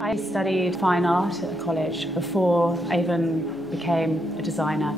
I studied fine art at college before I even became a designer.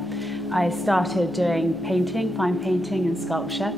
I started doing painting, fine painting and sculpture.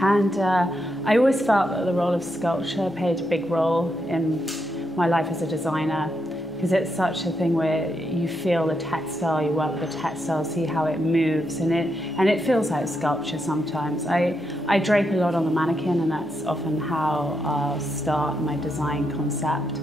And uh, I always felt that the role of sculpture played a big role in my life as a designer because it's such a thing where you feel the textile, you work with the textile, see how it moves, and it and it feels like sculpture sometimes. I, I drape a lot on the mannequin, and that's often how I'll start my design concept.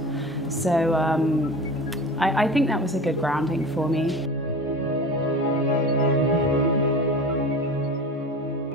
So um, I, I think that was a good grounding for me.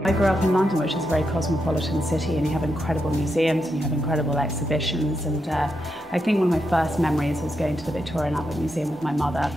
I grew up in London, which is a very cosmopolitan city, and you have incredible museums and you have incredible exhibitions. And uh, I think one of my first memories was going to the Victoria and Albert Museum with my mother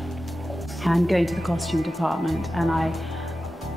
and going to the costume department. And I,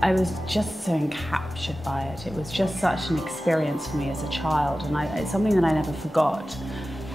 I was just so encaptured by it. It was just such an experience for me as a child, and I, it's something that I never forgot.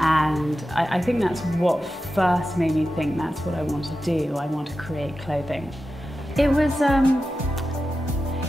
And I, I think that's what first made me think that's what I want to do. I want to create clothing. It was. Um,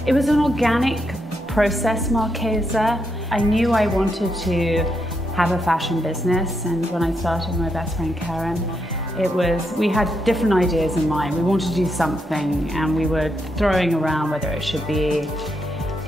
it was an organic process, Marchesa. I knew I wanted to have a fashion business and when I started with my best friend Keren, it was, we had different ideas in mind. We wanted to do something and we were throwing around whether it should be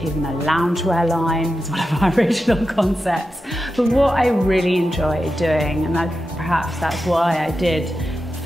even a loungewear line was one of our original concepts. But what I really enjoyed doing, and perhaps that's why I did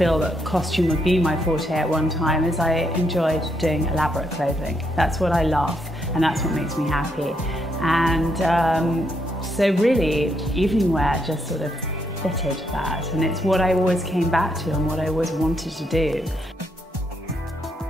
feel that costume would be my forte at one time is I enjoyed doing elaborate clothing. That's what I love and that's what makes me happy. And um, so really evening wear just sort of fitted that and it's what I always came back to and what I always wanted to do.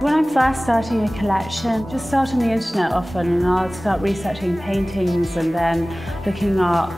When I'm first starting a collection, just start on the internet often and I'll start researching paintings and then looking up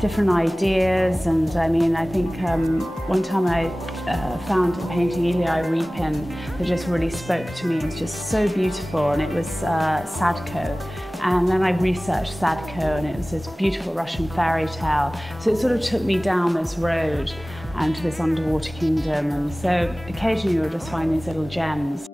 different ideas and I mean I think um, one time I uh, found a painting Ilya Repin that just really spoke to me. It's just so beautiful and it was uh, Sadko. And then I researched Sadko and it was this beautiful Russian fairy tale. So it sort of took me down this road and to this underwater kingdom. And so occasionally you'll just find these little gems.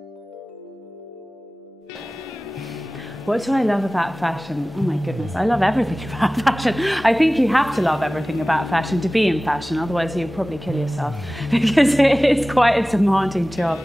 What do I love about fashion? Oh my goodness, I love everything about fashion. I think you have to love everything about fashion to be in fashion, otherwise you'll probably kill yourself because it is quite a demanding job.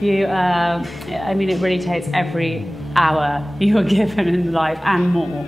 You, uh, I mean, it really takes every hour you are given in life and more.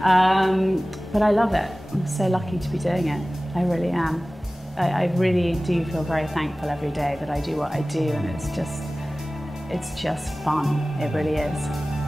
Um, but I love it. I'm so lucky to be doing it. I really am. I, I really do feel very thankful every day that I do what I do and it's just, it's just fun. It really is.